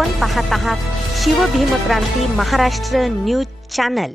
आपण पाहत आहात शिवभीमक्रांती महाराष्ट्र न्यूज चॅनल.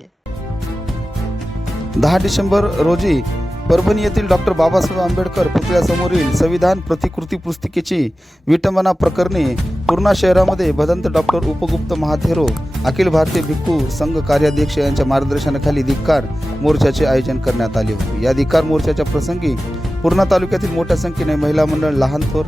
दहा डिसेंबर रोजी परभणी येथील डॉक्टर बाबासाहेब आंबेडकर पुतळ्यासमोरील संविधान प्रतिकृती पुस्तिकेची विटंबना प्रकरणी पूर्णा शहरामध्ये भदंत डॉक्टर उपगुप्त महाथेरो अखिल भारतीय भिक्खू संघ कार्याध्यक्ष यांच्या मार्गदर्शनाखाली धिक्कार मोर्चाचे आयोजन करण्यात आले होते. या धिक्कार मोर्चाच्या प्रसंगी पूर्णा तालुक्यातील मोठ्या संख्येने महिला मंडळ लहान थोर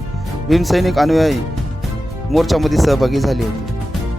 भीमसैनिक अनुयायी मोर्चामध्ये सहभागी झाले होते.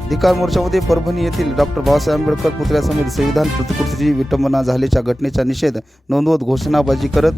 धिकार मोर्चामध्ये परभणी येथील डॉक्टर बाबासाहेब आंबेडकर पुतळ्यासमोर संविधान प्रतिकृतीची विटंबना झाल्याच्या घटनेचा निषेध नोंदवत घोषणाबाजी करत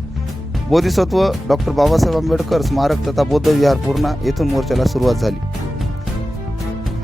बोधिसत्व डॉक्टर बाबासाहेब आंबेडकर स्मारक तथा बौद्ध विहार पूर्णा येथून मोर्चाला सुरुवात झाली.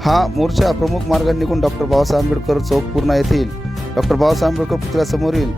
हा मोर्चा प्रमुख मार्गाने निघून डॉक्टर बाबासाहेब आंबेडकर चौक पूर्णा येथील डॉक्टर बाबासाहेब आंबेडकर पुतळ्यासमोरील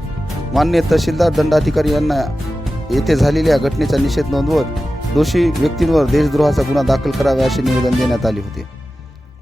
मान्य तहसीलदार दंडाधिकारी यांना येथे झालेल्या घटनेचा निषेध नोंदवत दोषी व्यक्तींवर देशद्रोहाचा गुन्हा दाखल करावा असे निवेदन देण्यात आले होते.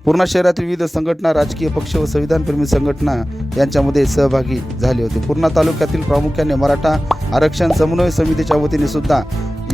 पूर्णा शहरातील विविध संघटना राजकीय पक्ष व संविधानप्रेमी संघटना यांच्यामध्ये सहभागी झाले होते. पूर्णा तालुक्यातील प्रामुख्याने मराठा आरक्षण समन्वय समितीच्या वतीने सुद्धा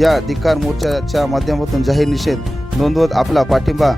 या धिक्कार मोर्चाच्या माध्यमातून जाहीर निषेध नोंदवत आपला पाठिंबा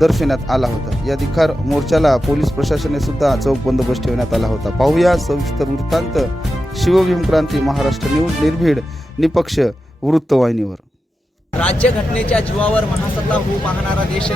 दर्शवण्यात आला होता. या धिक्कार मोर्चाला पोलीस प्रशासनाने सुद्धा चौक बंदोबस्त ठेवण्यात आला होता. पाहूया सविस्तर वृत्तांत. शिवभीम क्रांती महाराष्ट्र न्यूज निर्भीड निपक्ष वृत्तवाहिनीवर. राज्यघटनेच्या जीवावर महासत्ता होऊ पाहणारा देश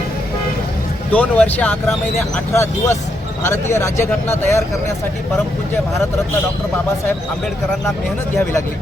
दोन वर्षे अकरा महिने अठरा दिवस भारतीय राज्यघटना तयार करण्यासाठी परमपूज्य भारतरत्न डॉक्टर बाबासाहेब आंबेडकरांना मेहनत घ्यावी लागली.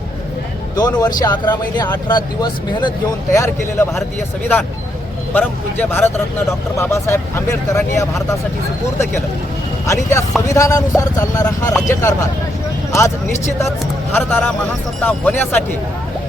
दोन वर्षे अकरा महिने अठरा दिवस मेहनत घेऊन तयार केलेलं भारतीय संविधान परमपूज्य भारतरत्न डॉक्टर बाबासाहेब आंबेडकरांनी या भारतासाठी सुपूर्द केलं. आणि त्या संविधानानुसार चालणारा हा राज्यकारभार आज निश्चितच भारताला महासत्ता होण्यासाठी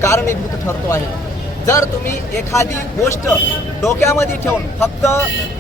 कारणीभूत ठरतो आहे. जर तुम्ही एखादी गोष्ट डोक्यामध्ये ठेवून फक्त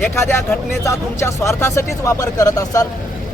एखाद्या घटनेचा तुमच्या स्वार्थासाठीच वापर करत असाल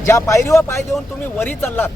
ज्या पायरीवर पाय देऊन तुम्ही वरी चाललात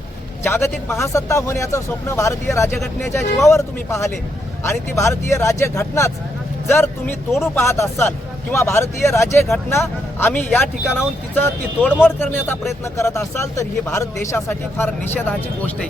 जागतिक महासत्ता होण्याचं स्वप्न भारतीय राज्यघटनेच्या जीवावर तुम्ही पाहिले आणि ती भारतीय राज्यघटनाच जर तुम्ही तोडू पाहत असाल किंवा भारतीय राज्यघटना आम्ही या ठिकाणाहून तिचं ती तोडमोड करण्याचा प्रयत्न करत असाल तर ही भारत देशासाठी फार निषेधाची गोष्ट आहे.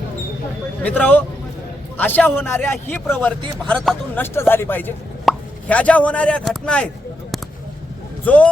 मित्रांनो अशा होणाऱ्या ही प्रवृत्ती भारतातून नष्ट झाली पाहिजे. ह्या ज्या होणाऱ्या घटना आहेत जो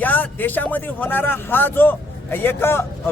या देशामध्ये होणारा हा जो एक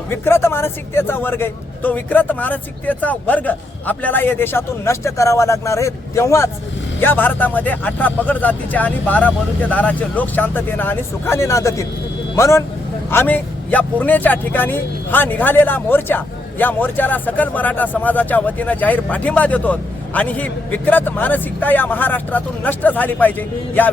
विकृत मानसिकतेचा वर्ग आहे तो विकृत मानसिकतेचा वर्ग आपल्याला या देशातून नष्ट करावा लागणार आहे. तेव्हाच या भारतामध्ये अठरा पगड जातीचे आणि बारा बलुतेदाराचे लोक शांततेनं आणि सुखाने नांदतील. म्हणून आम्ही या पूर्णेच्या ठिकाणी हा निघालेला मोर्चा या मोर्चाला सकल मराठा समाजाच्या वतीनं जाहीर पाठिंबा देतो आणि ही विकृत मानसिकता या महाराष्ट्रातून नष्ट झाली पाहिजे. या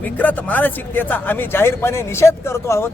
विकृत मानसिकतेचा आम्ही जाहीरपणे निषेध करतो आहोत.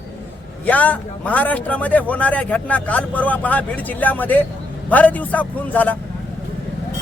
या महाराष्ट्रामध्ये होणाऱ्या घटना काल परवा पहा बीड जिल्ह्यामध्ये भरदिवसा खून झाला.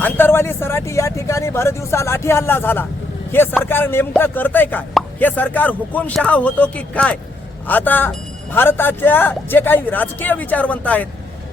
अंतरवाली सराठी या ठिकाणी भरदिवसा लाठी हल्ला झाला. हे सरकार नेमकं करतंय काय हे सरकार हुकुमशहा होतो की काय? आता भारताच्या जे काही राजकीय विचारवंत आहेत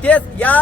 ते या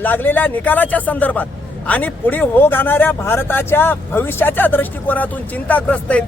लागलेल्या निकालाच्या संदर्भात. आणि पुढे हो घालणाऱ्या भारताच्या भविष्याच्या दृष्टिकोनातून चिंताग्रस्त आहेत.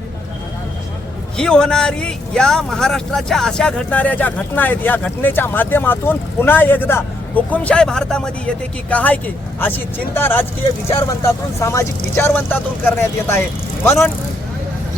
ही होणारी या महाराष्ट्राच्या अशा घडणाऱ्या ज्या घटना आहेत या घटनेच्या माध्यमातून पुन्हा एकदा हुकुमशाही भारतामध्ये येते की काय की अशी चिंता राजकीय विचारवंतातून सामाजिक विचारवंतातून करण्यात येत आहे. म्हणून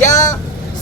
या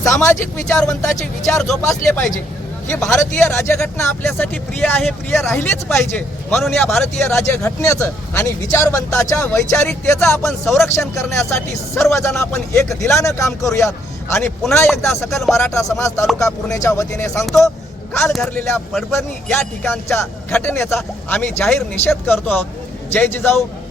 सामाजिक विचारवंताचे विचार जोपासले पाहिजे. ही भारतीय राज्यघटना आपल्यासाठी प्रिय आहे प्रिय राहिलीच पाहिजे. म्हणून या भारतीय राज्यघटनेचं आणि विचारवंताच्या वैचारिकतेचं आपण संरक्षण करण्यासाठी सर्वजण आपण एक दिलानं काम करूयात. आणि पुन्हा एकदा सकल मराठा समाज तालुका पूर्णेच्या वतीने सांगतो काल घडलेल्या बडबडणी या ठिकाणच्या घटनेचा आम्ही जाहीर निषेध करतो आहोत. जय जिजाऊ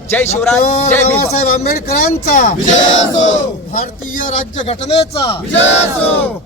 जय शिवराय जय बाबासाहेब आंबेडकरांचा विजय असो. भारतीय राज्यघटनेचा विजय असो.